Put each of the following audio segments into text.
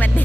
วัดดี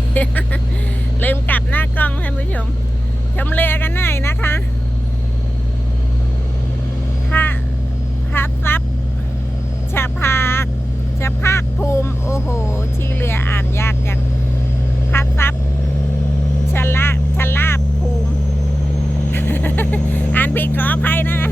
ลืมกลับหน้ากล้องท่านผู้ชม ชมเรือกันหน่อยนะคะพระพระทรัพย์ชาภาคชาภาคภูมิ โอ้โห ชื่อเรืออ่านยากจังพระทรัพย์ชละชลาภภูมิ อ่านผิดขออภัยนะคะ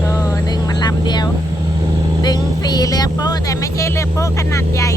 โอ้ดึงมาลำเดียว ดึงสี่เรือโป๊ะแต่ไม่ใช่เรือโป๊ะขนาดใหญ่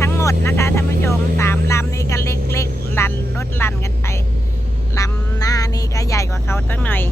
ทั้งหมด นะคะท่านผู้ชมสามลำนี่ก็เล็กๆลันรถลันกันไปลำหน้านี่ก็ใหญ่กว่าเขาตั้งหน่อย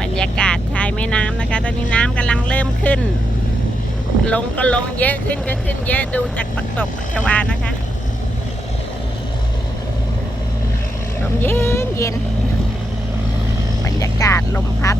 บรรยากาศชายแม่น้ำนะคะ ตอนนี้น้ำกำลังเริ่มขึ้น ลงก็ลงเยอะขึ้นก็ขึ้นเยอะดูจากปักตกปักชวานะคะลมเย็นเย็น บรรยากาศลมพัด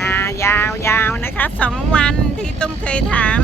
มายาวๆ นะคะสองวันที่ตุ้มเคยถาม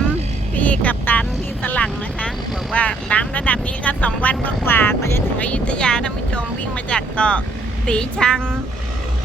พี่กับตันพี่สลังนะคะ บอกว่าน้ำระดับนี้ก็สองวันก็กว่าก็จะถึงอยุธยาท่านผู้ชมวิ่งมาจากเกาะสีชัง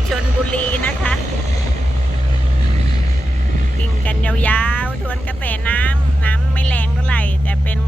ชนบุรีนะคะวิ่งกันยาวๆทวนกระแสน้ำน้ำไม่แรงเท่าไหร่ แต่เป็น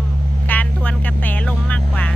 การทวนกระแสลมมากกว่า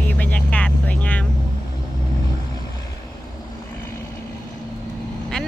มีบรรยากาศสวยงาม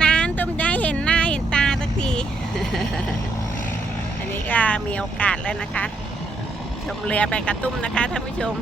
นานๆตุ้มได้เห็นหน้าเห็นตาสักที อันนี้ก็มีโอกาสแล้วนะคะ ชมเรือไปกระตุ้มนะคะท่านผู้ชม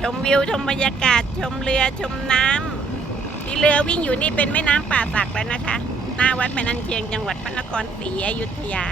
ชมวิวชมบรรยากาศ ชมเรือชมน้ำที่เรือวิ่งอยู่นี่เป็นแม่น้ำป่าสักแล้วนะคะ หน้าวัดแม่นันเชียงจังหวัดพระนครศรีอยุธยา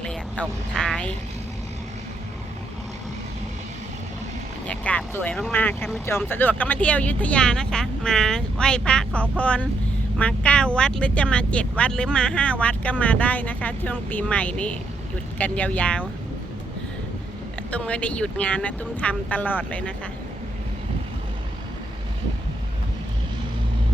เรือตกท้าย บรรยากาศสวยมากๆค่ะคุณผู้ชมสะดวกก็มาเที่ยวยุทธยานะคะ มาไหว้พระขอพรมาเก้าวัดหรือจะมาเจ็ดวัดหรือมาห้าวัดก็มาได้นะคะ ช่วงปีใหม่นี้หยุดกันยาวๆแต่ตุ้มไม่ได้หยุดงานนะตุ้มทำตลอดเลยนะคะ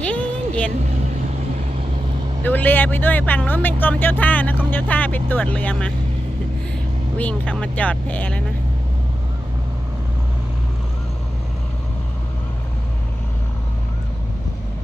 เย็นเย็นดูเรือไปด้วยฝั่งนู้นเป็นกรมเจ้าท่านะกรมเจ้าท่าไปตรวจเรือมา วิ่งเข้ามาจอดแพแล้วนะ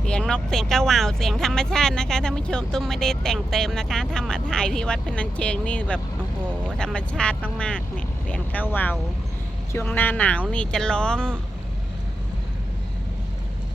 เสียงนกเสียงกระว่าวเสียงธรรมชาตินะคะท่านผู้ชมตุ้มไม่ได้แต่งเติมนะคะทำมาถ่ายที่วัดพนัญเชิงนี่แบบโอ้โหธรรมชาติมากๆเนี่ยเสียงกระว่าวช่วงหน้าหนาวนี่จะร้อง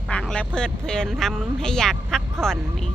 ฟังแล้วเพลิดเพลินทำให้อยากพักผ่อนนี่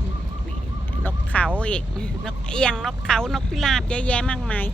นกเขาอีกนกเอียงนกเขานกพิราบเยอะแยะมากมาย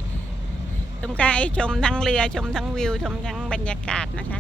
ตุ้มกายชมทั้งเรือชมทั้งวิว ชมทั้งบรรยากาศนะคะ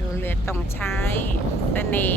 ดูเรือตรงช้ายเสน่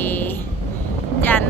จัน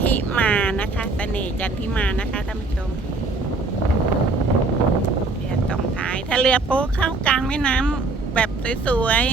ทิมานะคะเสน่จันทิมานะคะท่านผู้ชมเรือตรงท้ายถ้าเรือโป๊ะเข้ากลางแม่น้ำแบบสวย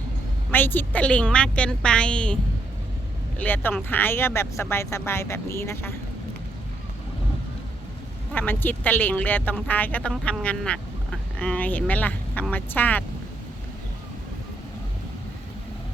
ๆไม่ชิดตลิ่งมากเกินไป เรือตรงท้ายก็แบบสบายๆแบบนี้นะคะ ถ้ามันชิดตะลิ่งเรือตรงท้ายก็ต้องทำงานหนักเห็นไหมล่ะ ธรรมชาติ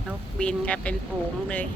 นกบินกันเป็นฝูงเลย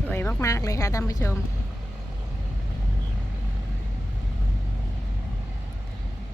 สวยมากๆเลยค่ะท่านผู้ชม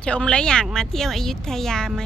ชมแล้วอยากมาเที่ยวอยุธยาไหม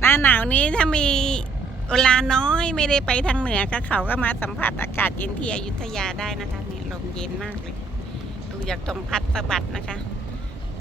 หน้าหนาวนี้ถ้ามีเวลาน้อยไม่ได้ไปทางเหนือก็เขาก็มาสัมผัสอากาศเย็นที่อยุธยาได้นะคะนี่ลมเย็นมากเลยดูจากธงพัดสะบัดนะคะ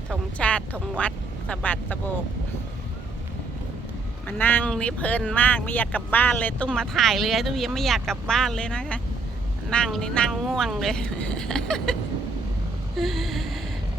ธงชาติธงวัดสะบัดสะโบกมานั่งนี่เพลินมากไม่อยากกลับบ้านเลยตุ้มมาถ่ายเลยตุ้มยังไม่อยากกลับบ้านเลยนะคะ นั่งนี่นั่งง่วงเลย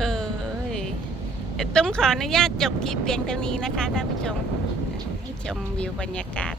เอยเดี๋ยวตุ้มขออนุญาตจบคลิปเพียงเท่านี้นะคะท่านผู้ชม ชมวิวบรรยากาศ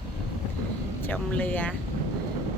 ชมเรือ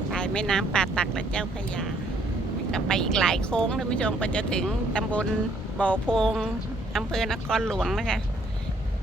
ชายแม่น้ำป่าตักและเจ้าพยาก็ไปอีกหลายโค้งท่านผู้ชมก็จะถึงตำบลบ่อโพงอำเภอนครหลวงนะคะ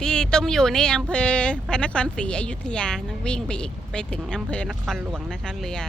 ที่ตุ้มอยู่นี่อำเภอพระนครศรีอยุธยานะวิ่งไปอีกไปถึงอำเภอนครหลวงนะคะ เรือ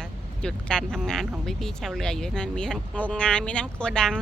จุดการทำงานของพี่ๆชาวเรืออยู่นั่นมีทั้งโรงงานมีทั้งโกดัง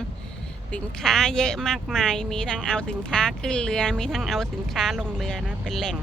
สินค้าเยอะมากมาย มีทั้งเอาสินค้าขึ้นเรือ มีทั้งเอาสินค้าลงเรือนะ เป็นแหล่ง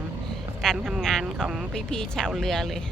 การทำงานของพี่ๆชาวเรือเลย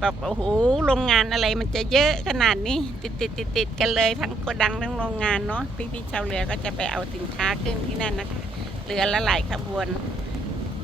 แบบโอ้โหโรงงานอะไรมันจะเยอะขนาดนี้ติดติดติดติดๆกันเลยทั้งโกดังทั้งโรงงานเนาะพี่ๆชาวเรือก็จะไปเอาสินค้าขึ้นที่นั่นนะคะเรือละหลายขบวน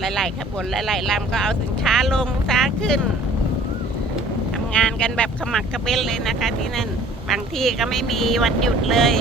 หลายๆขบวนหลายๆลำก็เอาสินค้าลงซ้าขึ้นทำงานกันแบบขมักกระเบ้นเลยนะคะ ที่นั่นบางที่ก็ไม่มีวันหยุดเลย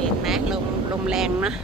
เห็นไหมลมลมแรงเนาะ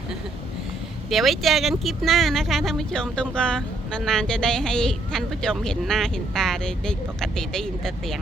เดี๋ยวไว้เจอกันคลิปหน้านะคะท่านผู้ชมตุ้มก็นานๆจะได้ให้ท่านผู้ชมเห็นหน้าเห็นตาได้ได้ปกติได้ยินแต่เสียง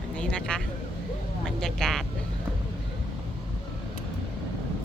อันนี้นะคะ บรรยากาศ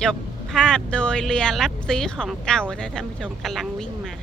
จบภาพโดยเรือรับซื้อของเก่านะท่านผู้ชมกำลังวิ่งมา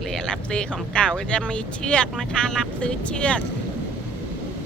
เรือรับซื้อของเก่าจะมีเชือกนะคะ รับซื้อเชือก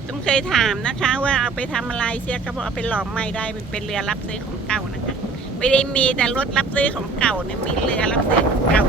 ต้องเคยถามนะคะ ว่าเอาไปทำอะไรเชือกก็บอกเอาไปหลอมไม้ได้มันเป็นเรือรับซื้อของเก่านะคะ ไม่ได้มีแต่รถรับซื้อของเก่าเนี่ยมีเรือรับซื้อของเก่า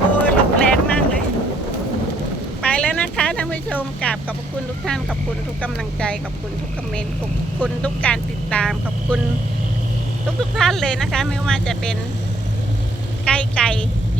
โอ้ยลมแรงมากเลย ไปแล้วนะคะท่านผู้ชมกราบขอบคุณทุกท่านขอบคุณทุกกำลังใจขอบคุณทุกคอมเมนต์ขอบคุณทุกการติดตามขอบคุณทุกทุกท่านเลยนะคะ ไม่ว่าจะเป็นใกล้ไกล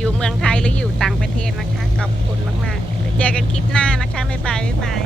อยู่เมืองไทยหรืออยู่ต่างประเทศนะคะ ขอบคุณมากๆเจอกันคลิปหน้านะคะบ๊ายบายบ๊ายบาย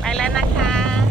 ไปแล้วนะคะ